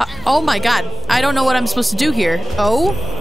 Uh, oh my god. I don't know what I'm supposed to do here. Oh?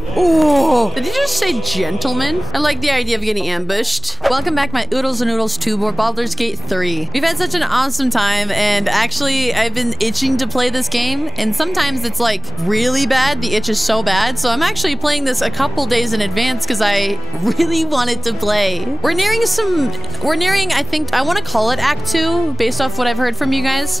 Oh, did you just say gentleman? I like the idea of getting ambushed. Welcome back, my oodles and noodles to more Baldur's Gate 3. We've had such an awesome time, and actually, I've been itching to play this game, and sometimes it's like really bad. The itch is so bad, so I'm actually playing this a couple days in advance because I really wanted to play. We're nearing some, we're nearing, I think, I want to call it Act 2 based off what I've heard from you guys,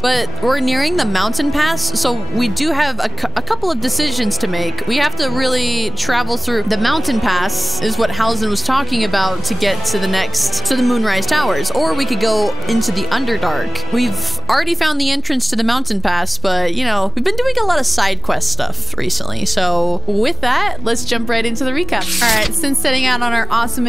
but we're nearing the mountain pass, so we do have a, a couple of decisions to make. We have to really travel through the mountain pass is what Halsin was talking about to get to the next, to the Moonrise Towers. Or we could go into the Underdark. We've already found the entrance to the mountain pass, but you know, we've been doing a lot of side quest stuff recently. So with that, let's jump right into the recap. All right, since setting out on our awesome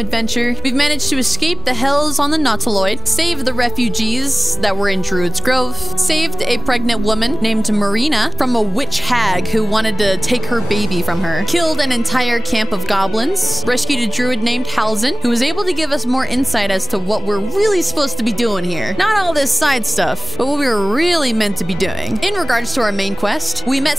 adventure, we've managed to escape the hells on the Nautiloid, save the refugees that were in Druid's Grove, saved a pregnant woman named Marina from a witch hag who wanted to take her baby from her, killed an entire camp of goblins, rescued a druid named Halsin, who was able to give us more insight as to what we're really supposed to be doing here. Not all this side stuff, but what we were really meant to be doing. In regards to our main quest, we met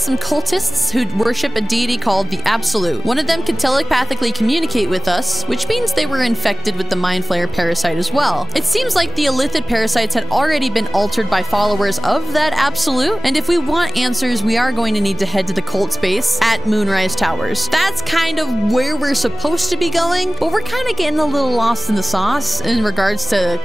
some cultists who worship a deity called the Absolute. One of them could telepathically communicate with us, which means they were infected with the Mind Flayer parasite as well. It seems like the Illithid parasites had already been altered by followers of that Absolute, and if we want answers, we are going to need to head to the cult space at Moonrise Towers. Kind of where we're supposed to be going, but we're kind of getting a little lost in the sauce in regards to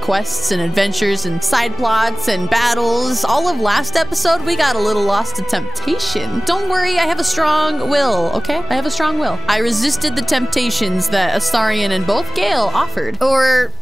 quests and adventures and side plots and battles. All of last episode, we got a little lost to temptation. Don't worry, I have a strong will, okay? I have a strong will. I resisted the temptations that Astarion and both Gale offered, or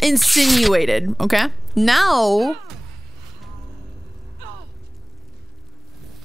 insinuated, okay? Now...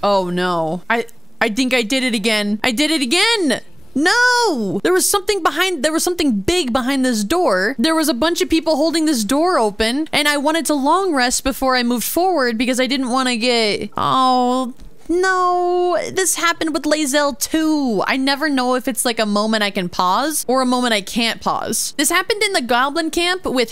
Oh no. I I think I did it again. I did it again! No! There was something behind, there was something big behind this door. There was a bunch of people holding this door open, and I wanted to long rest before I moved forward because I didn't want to get, oh, no, this happened with Lae'zel too. I never know if it's like a moment I can pause or a moment I can't pause. This happened in the Goblin camp with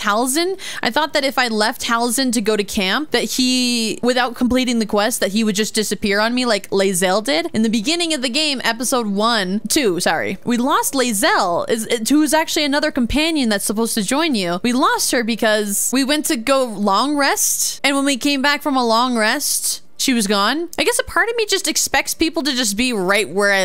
Halsin. I thought that if I left Halsin to go to camp, that he, without completing the quest, that he would just disappear on me like Lae'zel did. In the beginning of the game, episode one, two, sorry, we lost Lae'zel, is, who's actually another companion that's supposed to join you. We lost her because we went to go long rest, and when we came back from a long rest, she was gone. I guess a part of me just expects people to just be right where I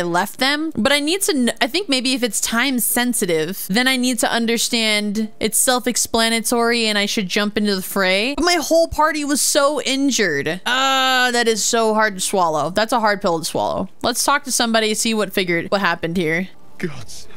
left them. But I need to, I think maybe if it's time sensitive, then I need to understand it's self-explanatory and I should jump into the fray. But my whole party was so injured. Ah, uh, that is so hard to swallow. That's a hard pill to swallow. Let's talk to somebody, see what figured, what happened here. Gods,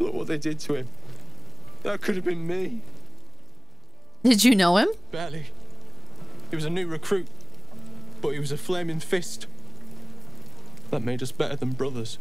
look what they did to him. That could have been me. Did you know him? Barely. He was a new recruit but he was a flaming fist. That made us better than brothers.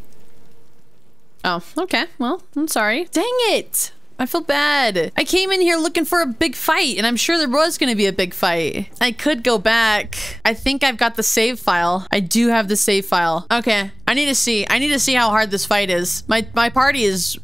Oh, okay. Well, I'm sorry. Dang it! I feel bad. I came in here looking for a big fight, and I'm sure there was going to be a big fight. I could go back. I think I've got the save file. I do have the save file. Okay, I need to see. I need to see how hard this fight is. My my party is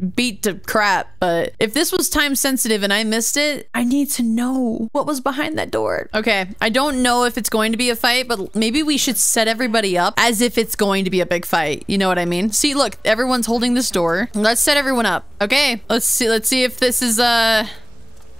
beat to crap. But if this was time sensitive and I missed it, I need to know what was behind that door. Okay, I don't know if it's going to be a fight, but maybe we should set everybody up as if it's going to be a big fight. You know what I mean? See, look, everyone's holding this door. Let's set everyone up. Okay, let's see. Let's see if this is uh,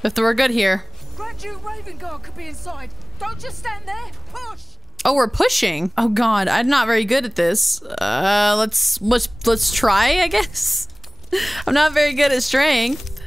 if we're good here. Grand Duke Ravengard could be inside. Don't just stand there. Push. Oh, we're pushing. Oh God, I'm not very good at this. Uh, let's let's let's try, I guess. I'm not very good at strength.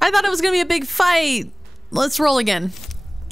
I thought it was gonna be a big fight. Let's roll again.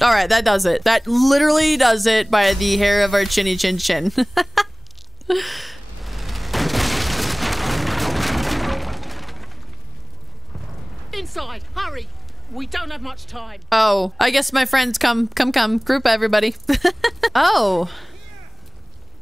All right, that does it. That literally does it by the hair of our chinny chin chin. Inside, hurry. We don't have much time. Oh, I guess my friends come, come, come. Group everybody. oh.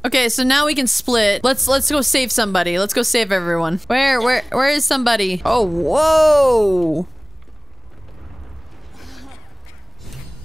Okay, so now we can split. Let's let's go save somebody. Let's go save everyone. Where where where is somebody? Oh, whoa.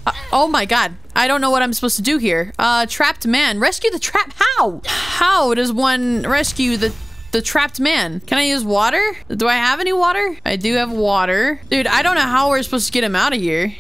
Uh, oh my god. I don't know what I'm supposed to do here. Uh, trapped man. Rescue the trap. How? How does one rescue the the trapped man. Can I use water? Do I have any water? I do have water. Dude, I don't know how we're supposed to get him out of here.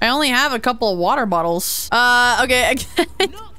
I only have a couple of water bottles. Uh, okay.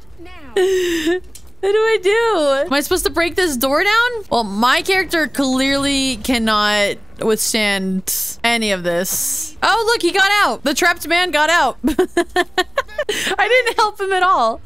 What do I do? Am I supposed to break this door down? Well, my character clearly cannot withstand any of this. Oh, look, he got out. The trapped man got out. I didn't help him at all.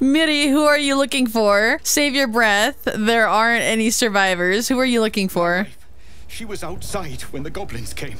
Miri, who are you looking for? Save your breath. There aren't any survivors. Who are you looking for? She was outside when the goblins came.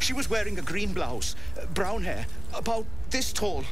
She was wearing a green blouse, uh, brown hair, about this tall.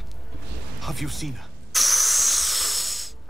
Have you seen her?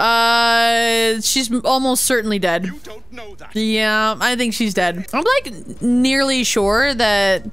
Uh, she's almost certainly dead. You don't know that. Yeah, I think she's dead. I'm like nearly sure that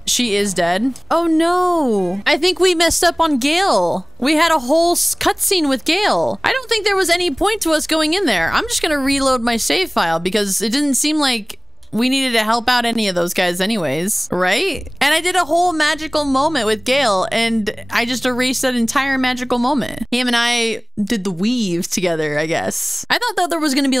she is dead. Oh no. I think we messed up on Gale. We had a whole cutscene with Gale. I don't think there was any point to us going in there. I'm just gonna reload my save file because it didn't seem like we needed to help out any of those guys anyways, right? And I did a whole magical moment with Gale and I just erased that entire magical moment. Him and I did the weave together, I guess. I thought that there was gonna be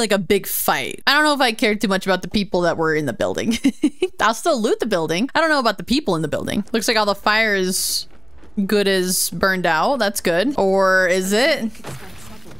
like a big fight. I don't know if I cared too much about the people that were in the building. I'll still loot the building. I don't know about the people in the building. Looks like all the fire is good as burned out. That's good. Or is it?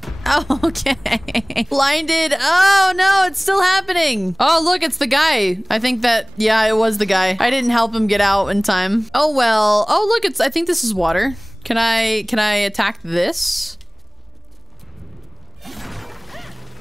Oh, okay. Blinded. Oh, no, it's still happening. Oh, look, it's the guy. I think that, yeah, it was the guy. I didn't help him get out in time. Oh, well. Oh, look, it's, I think this is water. Can I, can I attack this?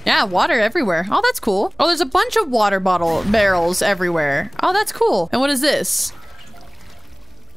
Yeah, water everywhere. Oh, that's cool. Oh, there's a bunch of water bottle barrels everywhere. Oh, that's cool. And what is this?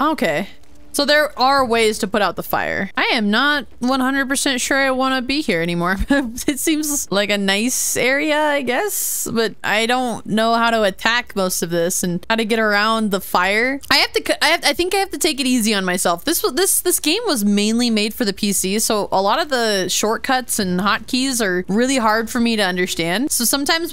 Okay. So there are ways to put out the fire. I am not 100% sure I want to be here anymore. it seems like a nice area, I guess, but I don't know how to attack most of this and how to get around the fire. I have to I have I think I have to take it easy on myself. This was this this game was mainly made for the PC, so a lot of the shortcuts and hotkeys are really hard for me to understand. So sometimes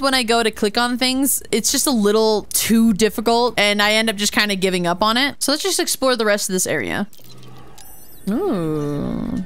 when I go to click on things, it's just a little too difficult and I end up just kind of giving up on it. So let's just explore the rest of this area. Ooh.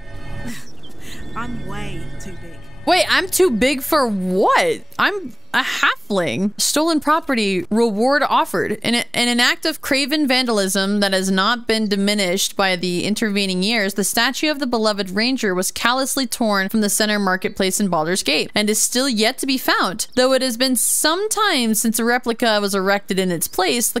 I'm way too big. Wait, I'm too big for what? I'm a halfling. Stolen property, reward offered. In, a, in an act of craven vandalism that has not been diminished by the intervening years, the statue of the beloved ranger was callously torn from the center marketplace in Baldur's Gate and is still yet to be found. Though it has been some time since a replica was erected in its place, the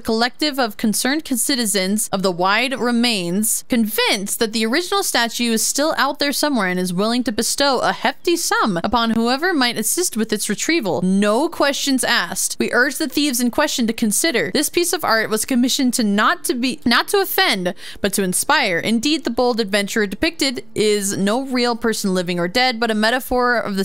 collective of concerned citizens of the wide remains convinced that the original statue is still out there somewhere and is willing to bestow a hefty sum upon whoever might assist with its retrieval. No questions asked. We urge the thieves in question to consider this piece of art was commissioned to not to be not to offend, but to inspire. Indeed, the bold adventurer depicted is no real person living or dead, but a metaphor of the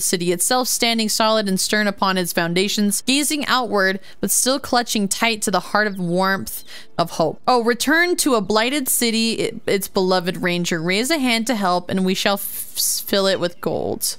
city itself standing solid and stern upon its foundations, gazing outward, but still clutching tight to the heart of warmth of hope. Oh, return to a blighted city, it- its beloved ranger. Raise a hand to help, and we shall fill it with gold.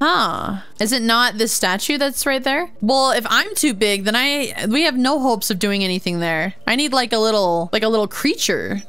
Huh. Is it not this statue that's right there? Well, if I'm too big, then I we have no hopes of doing anything there. I need like a little like a little creature.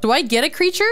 Do I get a creature?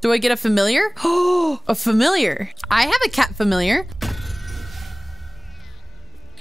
Do I get a familiar? Oh, a familiar. I have a cat familiar.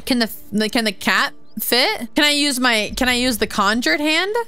Can the can the cat fit? Can I use my can I use the conjured hand?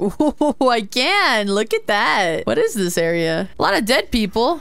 Oh, I can. Look at that. What is this area? A lot of dead people.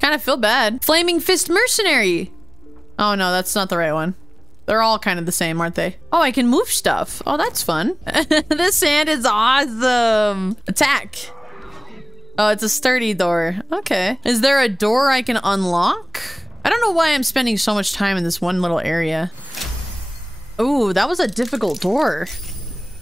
Kind of feel bad. Flaming Fist Mercenary. Oh no, that's not the right one. They're all kind of the same, aren't they? Oh, I can move stuff. Oh, that's fun. this sand is awesome. Attack. Oh, it's a sturdy door. Okay. Is there a door I can unlock? I don't know why I'm spending so much time in this one little area. Ooh, that was a difficult door.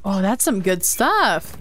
Oh, that's some good stuff.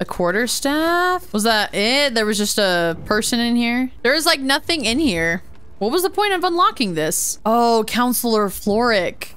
A quarter staff? Was that it? There was just a person in here? There is like nothing in here. What was the point of unlocking this? Oh, Counselor Florrick.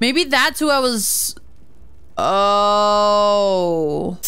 Maybe that's who I was... Oh...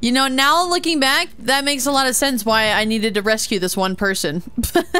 You know, now looking back, that makes a lot of sense why I needed to rescue this one person.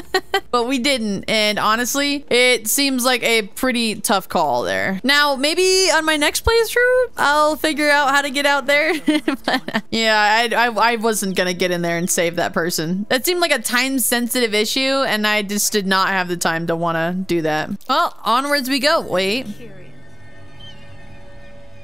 but we didn't. And honestly, it seems like a pretty tough call there. Now, maybe on my next playthrough, I'll figure out how to get out there. But, yeah, I, I, I wasn't going to get in there and save that person. That seemed like a time sensitive issue, and I just did not have the time to want to do that. Well, onwards we go. Wait.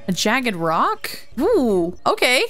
A jagged rock? Ooh, okay.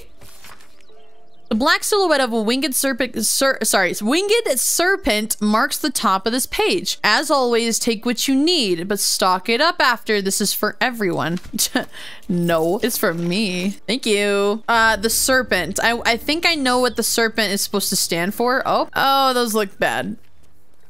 The black silhouette of a winged serpent, ser, sorry, winged serpent marks the top of this page. As always, take what you need, but stock it up after. This is for everyone. no, it's for me. Thank you. Uh, the serpent. I, I think I know what the serpent is supposed to stand for. Oh, oh, those look bad.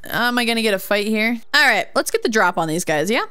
Am I gonna get a fight here? All right, let's get the drop on these guys, yeah?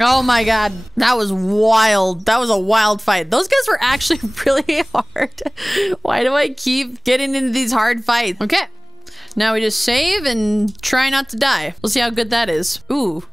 Oh my god, that was wild. That was a wild fight. Those guys were actually really hard. Why do I keep getting into these hard fights? Okay, now we just save and try not to die. We'll see how good that is. Ooh,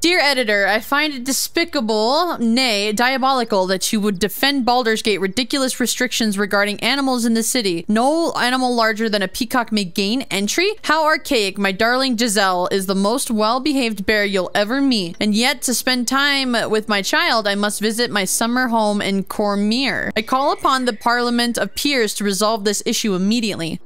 Dear editor, I find it despicable, nay, diabolical, that you would defend Baldur's Gate ridiculous restrictions regarding animals in the city. No animal larger than a peacock may gain entry? How archaic, my darling Giselle is the most well-behaved bear you'll ever meet. And yet, to spend time with my child, I must visit my summer home in Cormyr. I call upon the Parliament of Peers to resolve this issue immediately.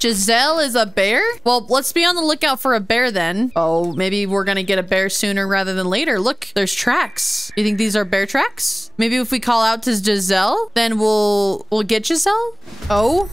Giselle is a bear? Well, let's be on the lookout for a bear then. Oh, maybe we're gonna get a bear sooner rather than later. Look, there's tracks. You think these are bear tracks? Maybe if we call out to Giselle, then we'll we'll get Giselle. Oh,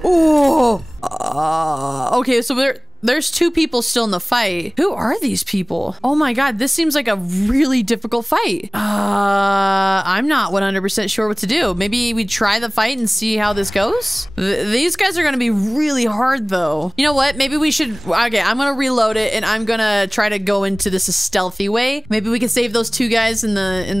oh. Uh, okay, so there there's two people still in the fight. Who are these people? Oh my god, this seems like a really difficult fight. Uh, I'm not 100% sure what to do. Maybe we try the fight and see how this goes? Th these guys are gonna be really hard though. You know what? Maybe we should, okay, I'm gonna reload it and I'm gonna try to go into this a stealthy way. Maybe we can save those two guys in the, in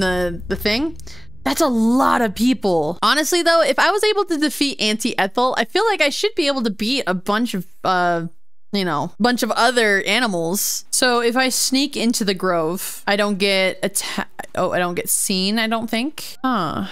the, the thing. That's a lot of people. Honestly, though, if I was able to defeat Auntie Ethel, I feel like I should be able to beat a bunch of uh, you know, bunch of other animals. So if I sneak into the grove, I don't get attack. Oh, I don't get seen, I don't think. Huh.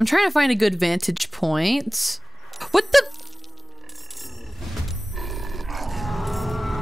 I'm trying to find a good vantage point. What the?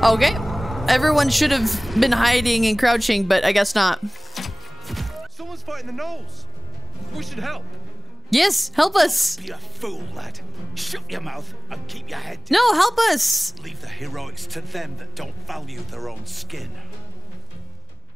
Okay. Everyone should have been hiding and crouching, but I guess not. Someone's fighting the gnolls. We should help. Yes, help us. Be a fool, lad. Shut your mouth and keep your head. No, help us. Leave the heroics to them that don't value their own skin.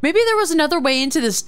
Maybe there was another way into this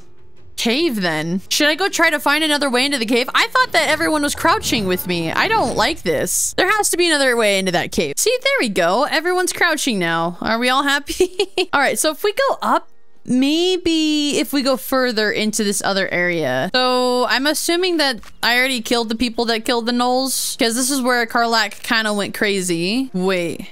cave then. Should I go try to find another way into the cave? I thought that everyone was crouching with me. I don't like this. There has to be another way into that cave. See, there we go. Everyone's crouching now. Are we all happy? all right, so if we go up, maybe if we go further into this other area. So I'm assuming that I already killed the people that killed the gnolls because this is where Karlach kind of went crazy. Wait.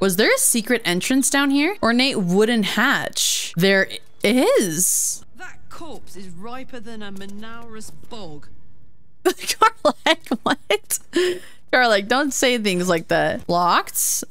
Was there a secret entrance down here? Ornate wooden hatch. There is. That corpse is riper than a Minauros bog. Karlach, what? Karlach, don't say things like that. Locked?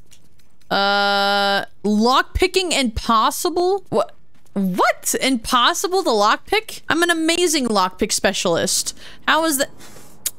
Uh, lock picking impossible? What? What? Impossible to lockpick? I'm an amazing lockpick specialist. How is that?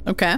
Okay.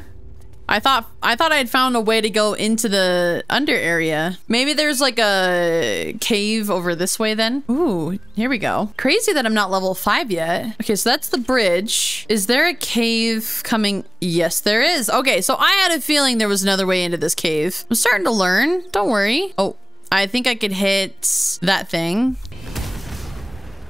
I thought I thought I had found a way to go into the under area. Maybe there's like a cave over this way then. Ooh, here we go. Crazy that I'm not level five yet. Okay, so that's the bridge. Is there a cave coming? Yes, there is. Okay, so I had a feeling there was another way into this cave. I'm starting to learn. Don't worry. Oh, I think I could hit that thing.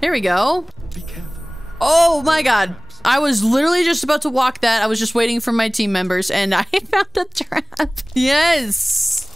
Here we go. Be careful. Oh my god. I was literally just about to walk that. I was just waiting for my team members and I found a trap. Yes.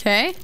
Okay.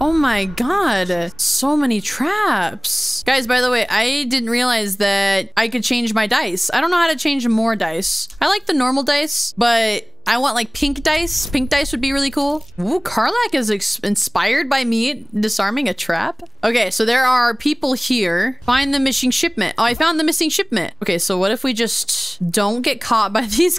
Oh my god. So many traps. Guys, by the way, I didn't realize that I could change my dice. I don't know how to change more dice. I like the normal dice, but I want like pink dice. Pink dice would be really cool. Ooh, Karlach is inspired by me disarming a trap. Okay, so there are people here. Find the missing shipment. Oh, I found the missing shipment. Okay, so what if we just don't get caught by these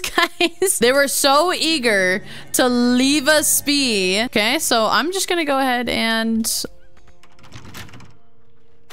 guys? they were so eager to leave us be. Okay, so I'm just gonna go ahead and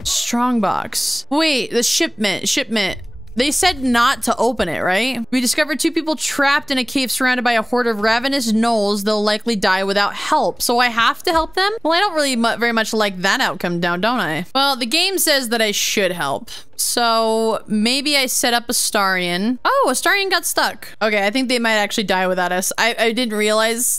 Strongbox. Wait, the shipment, shipment. They said not to open it, right? We discovered two people trapped in a cave surrounded by a horde of ravenous gnolls. They'll likely die without help. So I have to help them? Well, I don't really mu very much like that outcome now, don't I? Well, the game says that I should help. So maybe I set up Astarion. Oh, Astarion got stuck. Okay, I think they might actually die without us. I, I didn't realize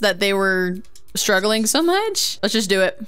that they were struggling so much. Let's just do it.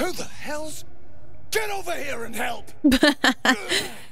Who the hell's... Get over here and help!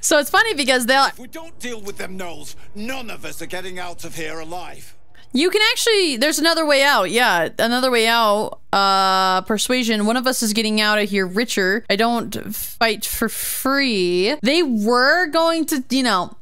So it's funny because they'll if we don't deal with them gnolls, none of us are getting out of here alive. You can actually, there's another way out. Yeah, another way out. Uh, persuasion. One of us is getting out of here richer. I don't fight for free. They were going to, you know,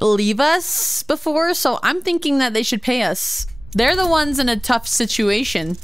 leave us before, so I'm thinking that they should pay us. They're the ones in a tough situation.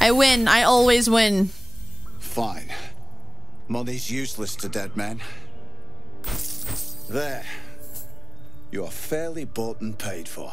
I win. I always win. Fine. Money's useless to dead men. There. You are fairly bought and paid for.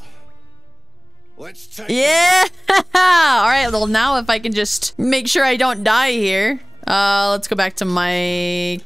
Let's take Yeah. All right. Well, now if I can just make sure I don't die here. Uh, let's go back to my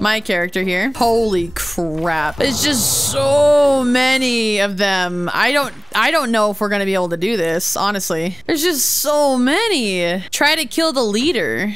my character here. Holy crap. It's just so many of them. I don't I don't know if we're going to be able to do this, honestly. There's just so many. Try to kill the leader.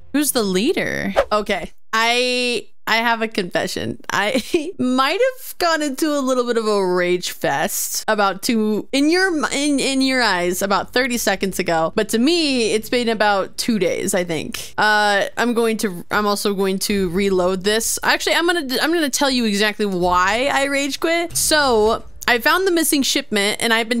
Who's the leader? Okay. I I have a confession. I might have gone into a little bit of a rage fest about two in your in in your eyes about 30 seconds ago, but to me it's been about 2 days, I think. Uh I'm going to I'm also going to reload this. Actually, I'm going to I'm going to tell you exactly why I rage quit. So, I found the missing shipment and I've been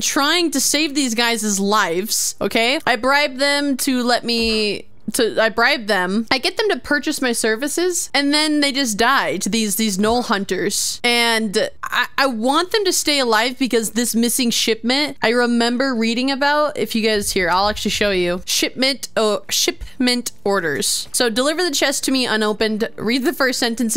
trying to save these guys' lives, okay? I bribed them to let me to I bribe them. I get them to purchase my services and then they just die to these these gnoll hunters. And I, I want them to stay alive because this missing shipment I remember reading about. If you guys here, I'll actually show you. Shipment oh shipment orders. So deliver the chest to me unopened. Read the first sentence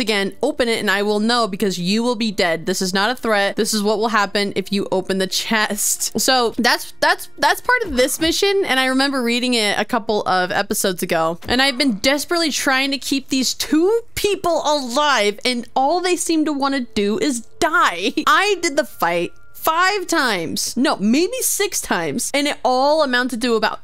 again, open it, and I will know because you will be dead. This is not a threat. This is what will happen if you open the chest. So that's that's that's part of this mission, and I remember reading it a couple of episodes ago. And I've been desperately trying to keep these two people alive, and all they seem to want to do is die. I did the fight five times. No, maybe six times. And it all amounted to about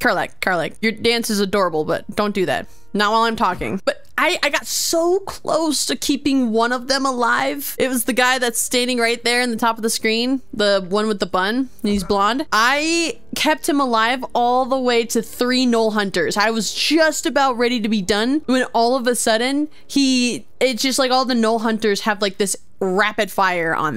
Karlach, Karlach, your dance is adorable, but don't do that. Not while I'm talking. But I, I got so close to keeping one of them alive. It was the guy that's standing right there in the top of the screen, the one with the bun. He's blonde. I kept him alive all the way to three Gnoll Hunters. I was just about ready to be done when all of a sudden he, it's just like all the Gnoll Hunters have like this rapid fire on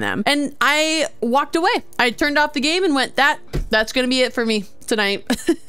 them. And I walked away. I turned off the game and went, that, that's gonna be it for me tonight.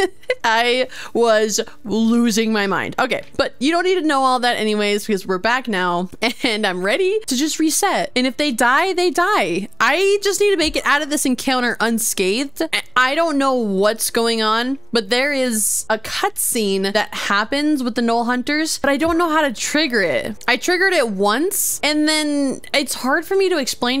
I was losing my mind. Okay, but you don't need to know all that anyways because we're back now and I'm ready to just reset. And if they die, they die. I just need to make it out of this encounter unscathed. I don't know what's going on, but there is a cutscene that happens with the Gnoll Hunters, but I don't know how to trigger it. I triggered it once and then it's hard for me to explain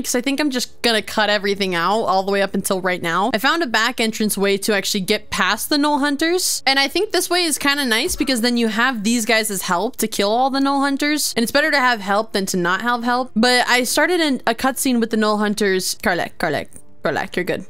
because I think I'm just gonna cut everything out all the way up until right now. I found a back entrance way to actually get past the Gnoll Hunters. And I think this way is kind of nice because then you have these guys as help to kill all the Gnoll Hunters. And it's better to have help than to not have help. But I started in a cutscene with the Gnoll Hunters. Karlach, Karlach, Karlach, you're good.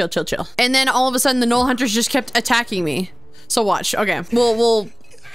Chill, chill, chill. And then all of a sudden the Gnoll Hunters just kept attacking me. So watch. Okay, we'll, we'll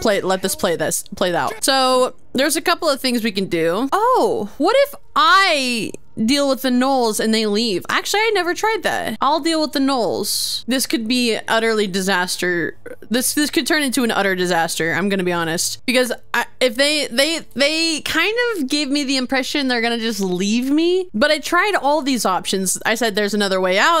play, let this play this, play that out. So there's a couple of things we can do. Oh, what if I deal with the gnolls and they leave? Actually, I never tried that. I'll deal with the gnolls. This could be utterly disaster. This this could turn into an utter disaster. I'm gonna be honest because I, if they they they kind of gave me the impression they're gonna just leave me. But I tried all these options. I said there's another way out,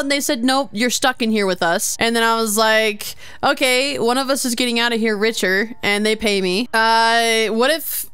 and they said nope, you're stuck in here with us. And then I was like, okay, one of us is getting out of here richer, and they pay me. Uh, what if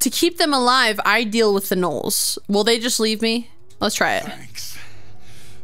to keep them alive, I deal with the gnolls. Will they just leave me? Let's try it. Thanks.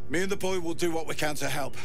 Me and the boy will do what we can to help.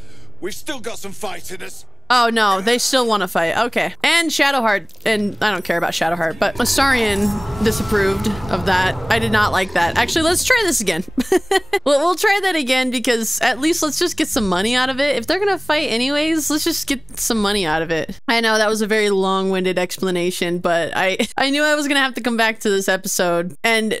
We've still got some fight in us. Oh no, they still want to fight. Okay. And Shadowheart, and I don't care about Shadowheart, but Astarion disapproved of that. I did not like that. Actually, let's try this again. we'll, we'll try that again because at least let's just get some money out of it. If they're gonna fight anyways, let's just get some money out of it. I know that was a very long-winded explanation, but I I knew I was gonna have to come back to this episode and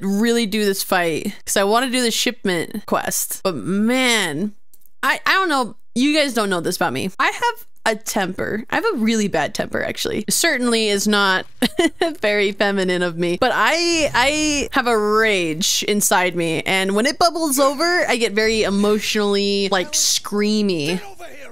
really do this fight because I want to do the shipment quest. But man, I I don't know. You guys don't know this about me. I have a temper. I have a really bad temper actually. Certainly is not very feminine of me, but I I have a rage inside me and when it bubbles over, I get very emotionally like screamy.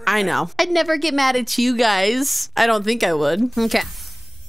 I know. I'd never get mad at you guys. I don't think I would. Okay.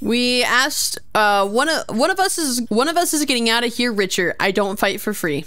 We asked uh one of one of us is one of us is getting out of here richer. I don't fight for free.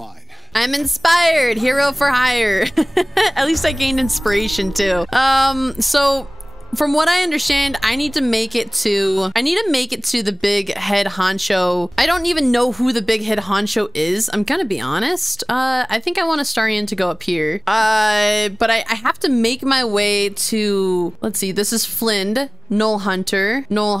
I'm inspired. Hero for hire. At least I gained inspiration too. Um, so from what I understand, I need to make it to I need to make it to the big head honcho. I don't even know who the big head honcho is. I'm gonna be honest. Uh, I think I want a Astarion to go up here. Uh, but I, I have to make my way to let's see, this is Flind, Gnoll Hunter, Gnoll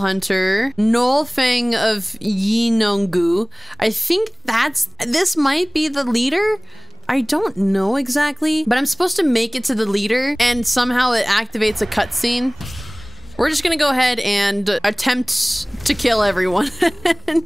Hunter, Gnoll Fang of Yeenoghu. I think that's this might be the leader. I don't know exactly, but I'm supposed to make it to the leader and somehow it activates a cutscene. We're just gonna go ahead and attempt to kill everyone.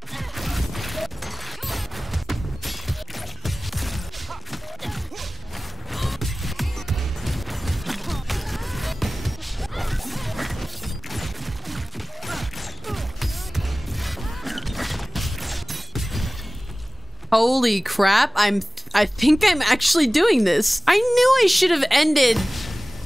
Holy crap, I'm I think I'm actually doing this. I knew I should have ended.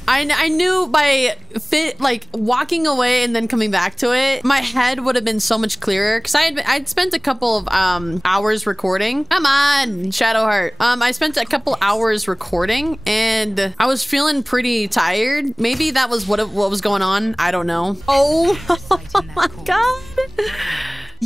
I, I knew by fit like walking away and then coming back to it, my head would have been so much clearer because I had I'd spent a couple of um hours recording. Come on, Shadowheart. Um, I spent a couple hours recording and I was feeling pretty tired. Maybe that was what it, what was going on. I don't know. Oh, oh my god.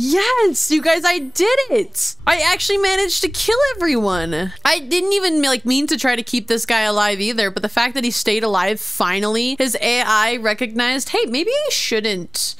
Yes, you guys, I did it. I actually managed to kill everyone. I didn't even like mean to try to keep this guy alive either, but the fact that he stayed alive finally, his AI recognized, hey, maybe I shouldn't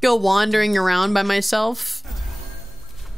go wandering around by myself.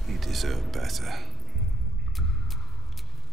He deserved better.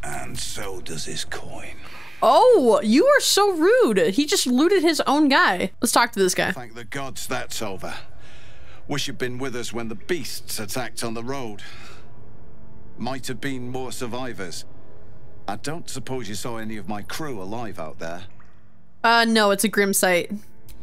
And so does his coin. Oh, you are so rude. He just looted his own guy. Let's talk to this guy. Thank the gods that's over. Wish you'd been with us when the beasts attacked on the road. Might have been more survivors. I don't suppose you saw any of my crew alive out there. Uh, no, it's a grim sight.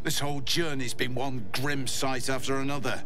This whole journey's been one grim sight after another.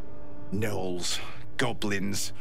Gnolls, goblins,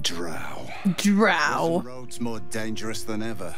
drow. Drow. The road's more dangerous than ever.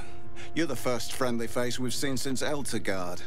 You're the first friendly face we've seen since Elturgard.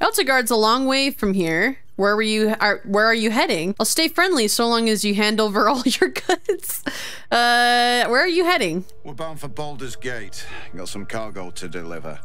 Elturgard's a long way from here. Where were you? Are, where are you heading? I'll stay friendly so long as you hand over all your goods. Uh, where are you heading? We're bound for Baldur's Gate. Got some cargo to deliver.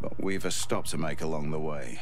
But we've a stop to make along the way.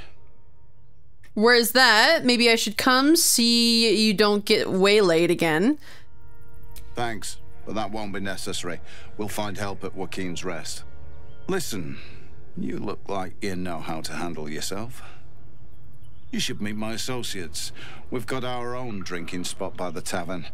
Where's that? Maybe I should come see you don't get waylaid again. Thanks, but that won't be necessary. We'll find help at Waukeen's Rest. Listen, you look like you know how to handle yourself. You should meet my associates. We've got our own drinking spot by the tavern.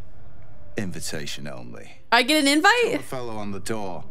Invitation only. I get an The invite? fellow on the door.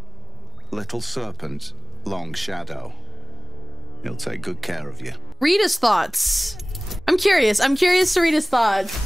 Little Serpent, Long Shadow. He'll take good care of you. Read his thoughts. I'm curious. I'm curious to read his thoughts.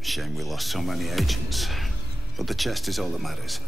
Shame we lost so many agents. But the chest is all that matters.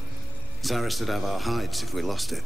Zarys would have our hides if we lost it.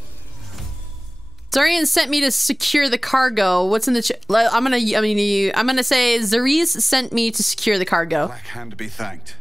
Zarian sent me to secure the cargo. What's in the? Ch- I'm gonna. I mean, I'm gonna say Zarys sent me to secure the cargo. Black Hand be thanked.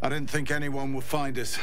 I didn't think anyone would find us.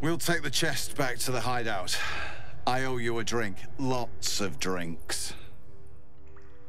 We'll take the chest back to the hideout. I owe you a drink. Lots of drinks.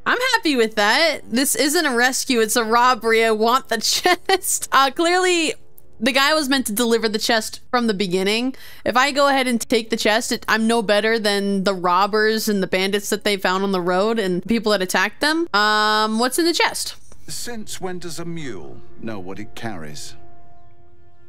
I'm happy with that. This isn't a rescue, it's a robbery. I want the chest. Uh, clearly, the guy was meant to deliver the chest from the beginning. If I go ahead and take the chest, it, I'm no better than the robbers and the bandits that they found on the road and people that attacked them. Um, what's in the chest? Since when does a mule know what it carries?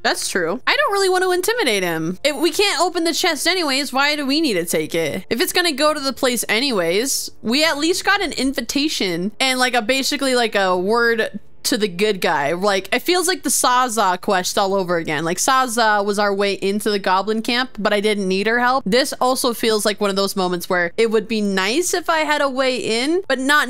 That's true. I don't really want to intimidate him. If we can't open the chest anyways, why do we need to take it? If it's gonna go to the place anyways, we at least got an invitation and like a basically like a word to the good guy. Like, it feels like the Sazza quest all over again. Like, Sazza was our way into the goblin camp, but I didn't need her help. This also feels like one of those moments where it would be nice if I had a way in, but not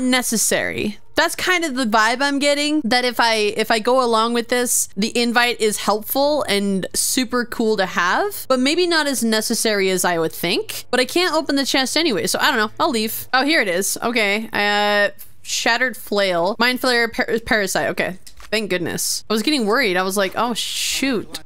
necessary that's kind of the vibe I'm getting that if I if I go along with this the invite is helpful and super cool to have but maybe not as necessary as I would think but I can't open the chest anyway so I don't know I'll leave oh here it is okay uh Shattered Flail. Mind Flayer par Parasite. Okay. Thank goodness. I was getting worried. I was like, oh, shoot.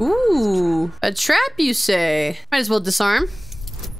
Ooh. A trap, you say? Might as well disarm.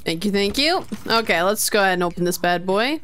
Thank you, thank you. Okay, let's go ahead and open this bad boy.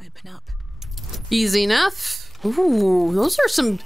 Easy enough. Ooh, those are some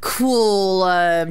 cool uh,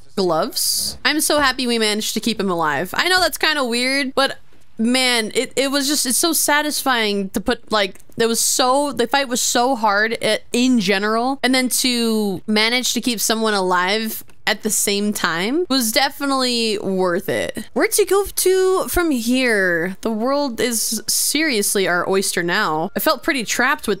gloves. I'm so happy we managed to keep him alive. I know that's kind of weird, but man, it, it was just, it's so satisfying to put like, it was so, the fight was so hard it, in general. And then to manage to keep someone alive at the same time was definitely worth it. Where'd to go to from here? The world is seriously our oyster now. I felt pretty trapped with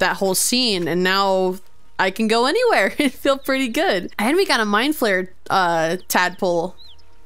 that whole scene and now I can go anywhere. it felt pretty good. And we got a mind flayer uh, tadpole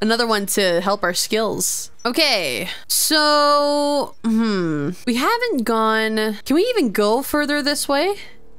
another one to help our skills. Okay, so, hmm, we haven't gone, can we even go further this way?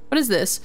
What is this?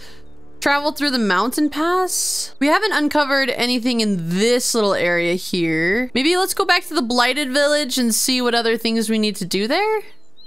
Travel through the mountain pass? We haven't uncovered anything in this little area here. Maybe let's go back to the blighted village and see what other things we need to do there.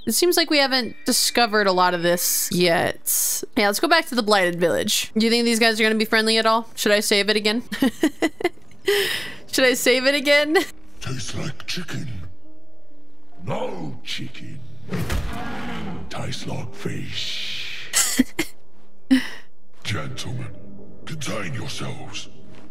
It seems like we haven't discovered a lot of this yet. Yeah, let's go back to the blighted village. Do you think these guys are gonna be friendly at all? Should I save it again? Should I save it again? Tastes like chicken. No chicken. Tastes like fish. Gentlemen, contain yourselves.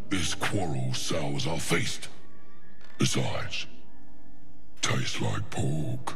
This quarrel sours our feast. Besides, tastes like pork.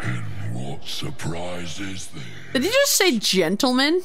And what surprise is there? Did you just say gentlemen?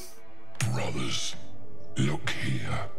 Brothers, look here.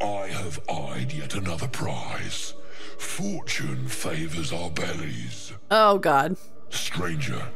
I have eyed yet another prize. Fortune favors our bellies. Oh, God. Stranger,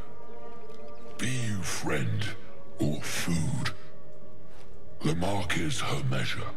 be you friend or food, the mark is her measure.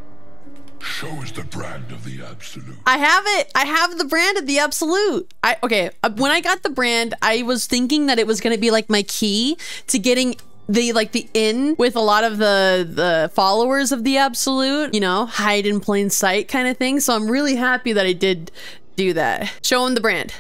Show us the brand of the absolute. I have it. I have the brand of the absolute. I okay. Uh, when I got the brand, I was thinking that it was gonna be like my key to getting the like the in with a lot of the the followers of the absolute you know hide in plain sight kind of thing. So i'm really happy that i did do that. Show him the brand.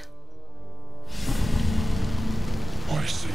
I see it.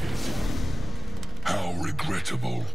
How regrettable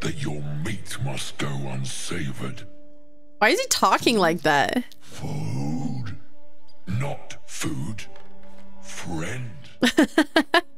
that your meat must go unsavored. Why is he talking like that? Food not food. Friend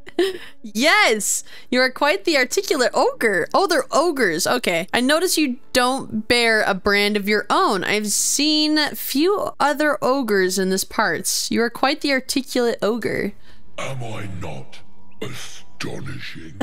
yes, you are quite the articulate ogre. Oh, they're ogres. Okay. I notice you don't bear a brand of your own. I've seen few other ogres in this parts. You are quite the articulate ogre. Am I not astonishing?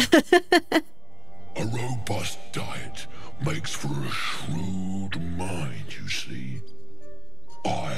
a robust diet makes for a shrewd mind, you see. I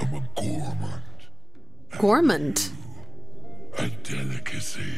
am a gourmand. Gourmand? A delicacy.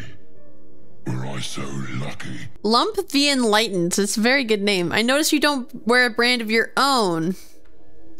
Were I so lucky? Lump the Enlightened. It's a very good name. I notice you don't wear a brand of your own.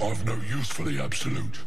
I've no use for the absolute,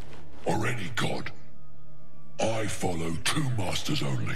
or any god. I follow two masters only.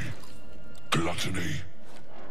Gluttony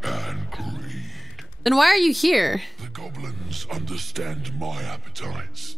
and greed. Then why are you here? The goblins understand my appetites.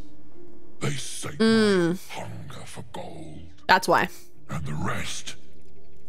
They sate mm. my hunger for gold. That's why. And the rest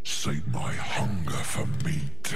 sate my hunger for meat.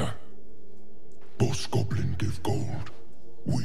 Boss Goblin give gold. We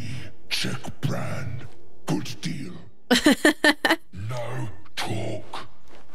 check brand. Good deal. no talk.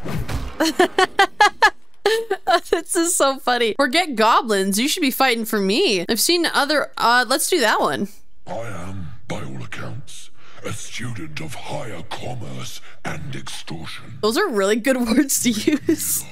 this is so funny. Forget goblins. You should be fighting for me. I've seen other. Uh, let's do that one. I am, by all accounts, a student of higher commerce and extortion. Those are really good words to use.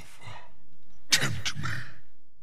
Tempt me.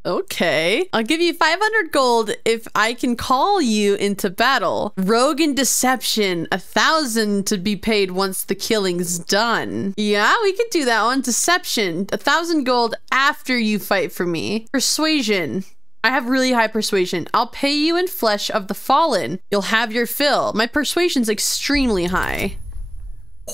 Okay. I'll give you 500 gold if I can call you into battle. Rogue and Deception, a thousand to be paid once the killing's done. Yeah, we could do that one. Deception, a thousand gold after you fight for me. Persuasion. I have really high persuasion. I'll pay you in flesh of the fallen. You'll have your fill. My persuasion's extremely high.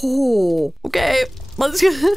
Oh, okay. Let's go.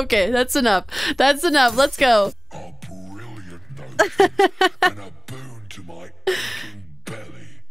Okay, that's enough. That's enough. Let's go. A brilliant notion and a boon to my aching belly.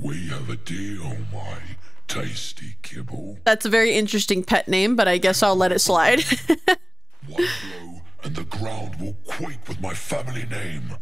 We have a deal, my tasty kibble. That's a very interesting pet name, but I guess I'll let it slide. One blow, and the ground will quake with my family name.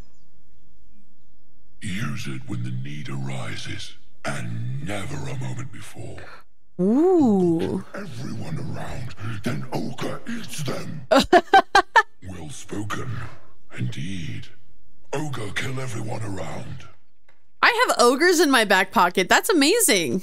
Use it when the need arises, and never a moment before. Ooh. Everyone around, then Ogre eats them. well spoken, indeed. Ogre kill everyone around. I have ogres in my back pocket. That's amazing.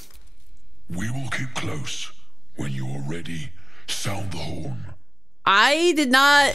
We will keep close. When you are ready, sound the horn. I did not.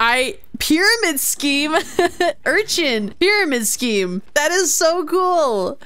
I pyramid scheme, urchin pyramid scheme. That is so cool.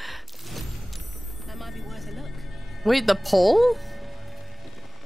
Wait, the pole?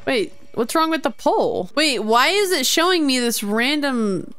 Wait, what's wrong with the pole? Wait, why is it showing me this random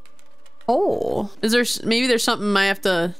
pole? Is there maybe there's something I have to?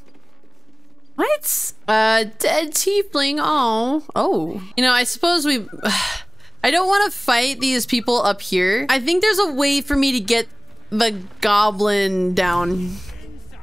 What? Uh, dead tiefling. Oh, oh. You know, I suppose we. I don't want to fight these people up here. I think there's a way for me to get the goblin down.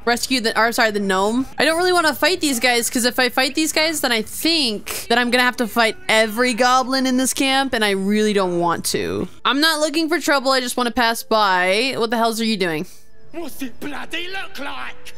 Rescue the, or sorry, the gnome. I don't really want to fight these guys because if I fight these guys, then I think that I'm gonna have to fight every goblin in this camp, and I really don't want to. I'm not looking for trouble. I just want to pass by. What the hells are you doing? What's it bloody look like?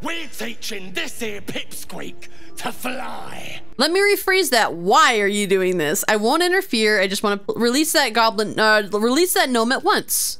We're teaching this here pipsqueak to fly. Let me rephrase that. Why are you doing this? I won't interfere. I just want to release that goblin, uh, release that gnome at once.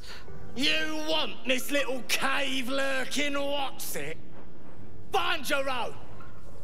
You want this little cave lurking what's it? Find your own.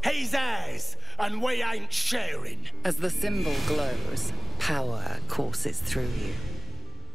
He's ours, and we ain't sharing. As the symbol glows, power courses through you.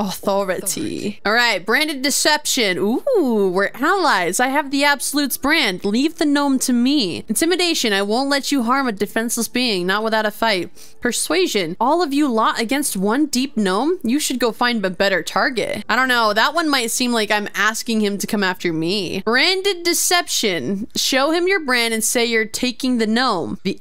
Authority. All right, branded deception. Ooh, we're allies. I have the Absolute's brand. Leave the gnome to me. Intimidation. I won't let you harm a defenseless being, not without a fight. Persuasion. All of you lot against one deep gnome? You should go find a better target. I don't know. That one might seem like I'm asking him to come after me. Branded deception. Show him your brand and say you're taking the gnome. The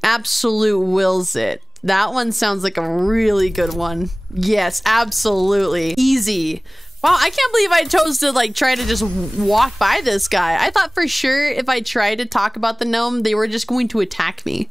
Absolute wills it. That one sounds like a really good one. Yes, absolutely. Easy. Wow, I can't believe I chose to like try to just walk by this guy. I thought for sure if I tried to talk about the gnome, they were just going to attack me.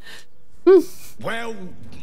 Hmm. Well,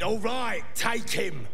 all right, take him.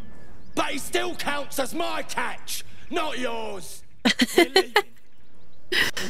But he still counts as my catch, not yours.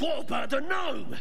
What about the gnome?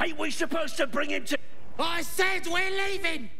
Ain't we supposed to bring him to... I said we're leaving.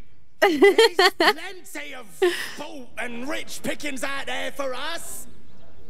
There's plenty of sport and rich pickings out there for us.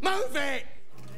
Move it.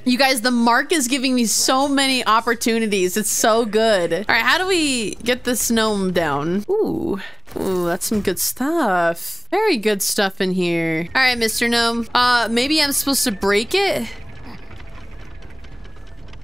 You guys, the mark is giving me so many opportunities. It's so good. All right, how do we get this gnome down? Ooh, ooh, that's some good stuff. Very good stuff in here. All right, Mr. Gnome. Uh, maybe I'm supposed to break it?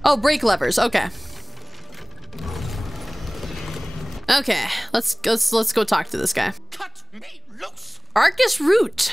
Oh, brake levers. Okay. Okay, let's let's let's go talk to this guy. Cut me loose! Barcus Wroot.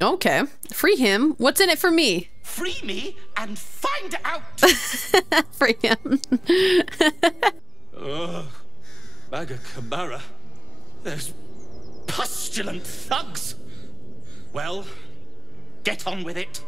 Okay, free him. What's in it for me? Free me and find out! free him. Ugh. Maga Kamara. Those pustulant thugs. Well, get on with it.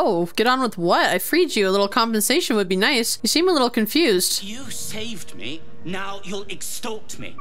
Oh, get on with what? I freed you. A little compensation would be nice. You seem a little confused. You saved me. Now you'll extort me.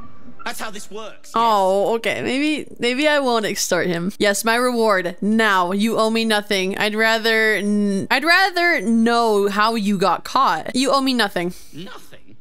That's how this works. Oh, okay. Maybe maybe I won't extort him. Yes, my reward. Now, you owe me nothing. I'd rather n- I'd rather know how you got caught. You owe me nothing. Nothing.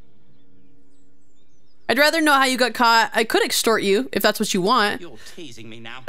I'd rather know how you got caught. I could extort you if that's what you want. You're teasing me now.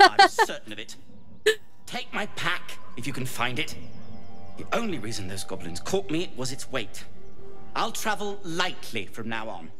I'm certain of it. Take my pack if you can find it. The only reason those goblins caught me was its weight. I'll travel lightly from now on.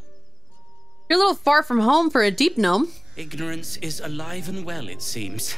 You're a little far from home for a deep gnome. Ignorance is alive and well, it seems.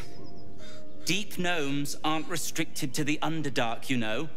Deep gnomes aren't restricted to the Underdark, you know.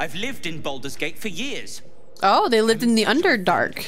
I've lived in Baldur's Gate for years. Oh, they lived in the Underdark.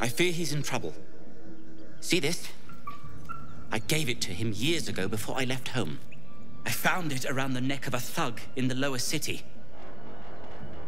I fear he's in trouble. See this? I gave it to him years ago before I left home. I found it around the neck of a thug in the lower city.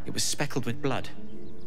It was speckled with blood.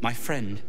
My friend,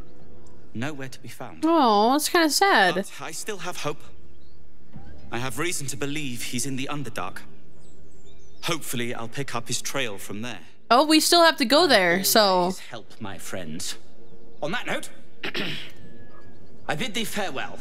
nowhere to be found. Oh, that's kind of sad. But I still have hope. I have reason to believe he's in the Underdark. Hopefully, I'll pick up his trail from there. Oh, we still have to go there, so. help my friends. On that note, I bid thee farewell.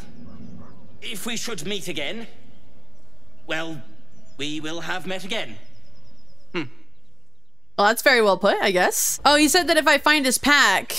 If we should meet again, well, we will have met again. Hmm. Well, that's very well put, I guess. Oh, he said that if I find his pack.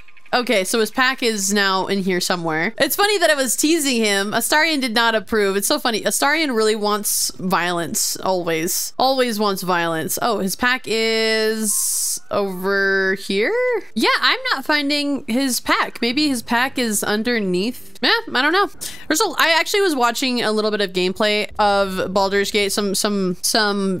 Okay, so his pack is now in here somewhere. It's funny that I was teasing him. Astarion did not approve. It's so funny. Astarion really wants violence, always. Always wants violence. Oh, his pack is over here? Yeah, I'm not finding his pack. Maybe his pack is underneath. Yeah, I don't know. There's a, I actually was watching a little bit of gameplay of Baldur's Gate, some some some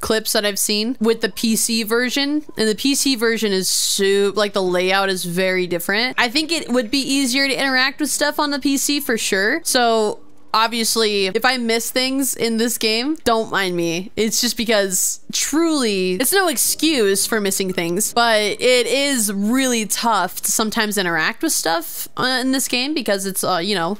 clips that I've seen with the PC version, and the PC version is so like the layout is very different. I think it would be easier to interact with stuff on the PC for sure. So obviously if i miss things in this game don't mind me. It's just because truly it's no excuse for missing things but it is really tough to sometimes interact with stuff uh, in this game because it's uh, you know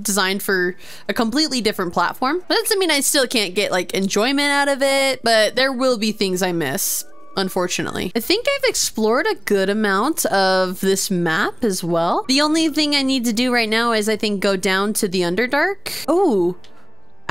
designed for a completely different platform. But that doesn't mean i still can't get like enjoyment out of it but there will be things i miss unfortunately. I think I've explored a good amount of this map as well. The only thing I need to do right now is I think go down to the Underdark. Oh,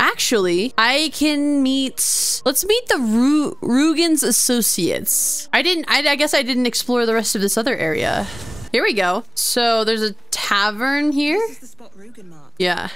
Actually, I can meet. Let's meet the Ru Rugan's associates. I didn't. I, I guess I didn't explore the rest of this other area. Here we go. So there's a tavern here. This is the spot Rugan marked. Yeah.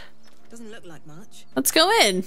Doesn't look like much. Let's go in.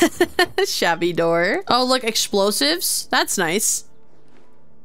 Shabby door. Oh, look, explosives. That's nice.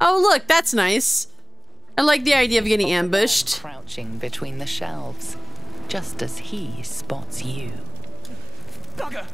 Oh, look, that's nice. I like the idea of getting ambushed. Crouching between the shelves, just as he spots you. Bugger!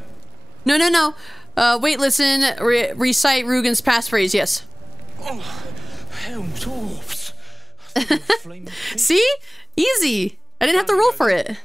No, no, no. Uh, wait, listen. Re recite Rugan's passphrase. Yes. Oh, helm dwarfs. See? Easy. I didn't have to roll for it.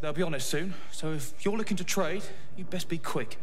They'll be on us soon, so if you're looking to trade, you best be quick.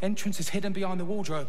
Entrance is hidden behind the wardrobe.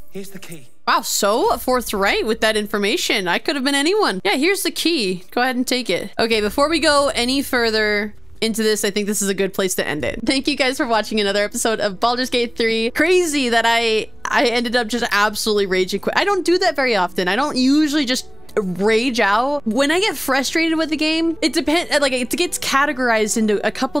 Here's the key. Wow, so forthright with that information. I could have been anyone. Yeah, here's the key. Go ahead and take it. Okay, before we go any further into this, I think this is a good place to end it. Thank you guys for watching another episode of Baldur's Gate 3. Crazy that I I ended up just absolutely raging quit. I don't do that very often. I don't usually just rage out. When i get frustrated with the game it depends like it gets categorized into a couple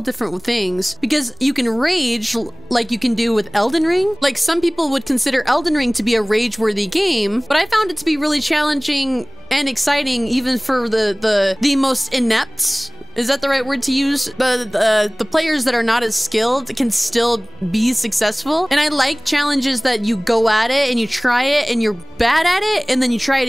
different things because you can rage like you can do with elden ring. Like some people would consider elden ring to be a rage worthy game but i found it to be really challenging and exciting even for the the the most inept is that the right word to use? The, the the players that are not as skilled can still be successful. And I like challenges that you go at it and you try it and you're bad at it and then you try it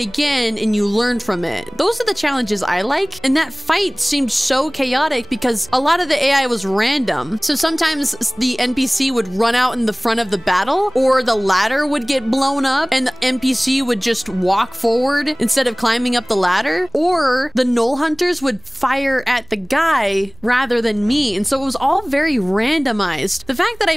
again and you learn from it. Those are the challenges I like. And that fight seemed so chaotic because a lot of the AI was random. So sometimes the NPC would run out in the front of the battle or the ladder would get blown up and the NPC would just walk forward instead of climbing up the ladder or the Gnoll Hunters would fire at the guy rather than me. And so it was all very randomized. The fact that I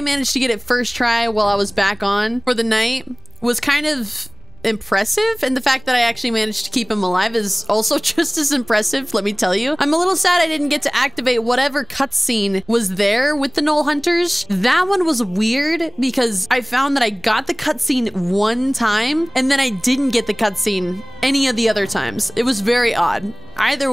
managed to get it first try while I was back on for the night was kind of impressive and the fact that I actually managed to keep him alive is also just as impressive let me tell you I'm a little sad I didn't get to activate whatever cutscene was there with the Gnoll Hunters that one was weird because I found that I got the cutscene one time and then I didn't get the cutscene any of the other times it was very odd Either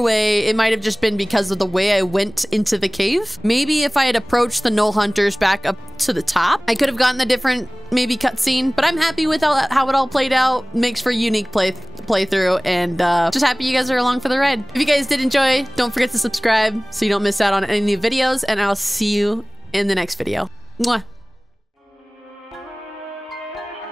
way, it might have just been because of the way I went into the cave. Maybe if I had approached the Gnoll Hunters back up to the top, I could have gotten a different maybe cutscene, but I'm happy with how, how it all played out. Makes for a unique play playthrough and uh, just happy you guys are along for the ride. If you guys did enjoy, don't forget to subscribe so you don't miss out on any new videos and I'll see you in the next video. Mwah.